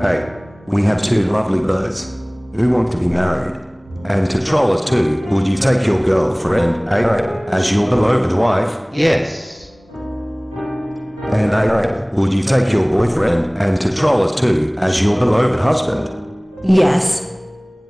Hey, we have two lovely birds who want to be married. AntiTrollers2, would you take your girlfriend, A, as your beloved wife? Yes. And A, would you take your boyfriend AntiTrollers2, as your beloved husband? Yes.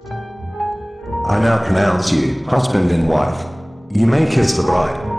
I now pronounce you husband and wife. You may kiss the bride.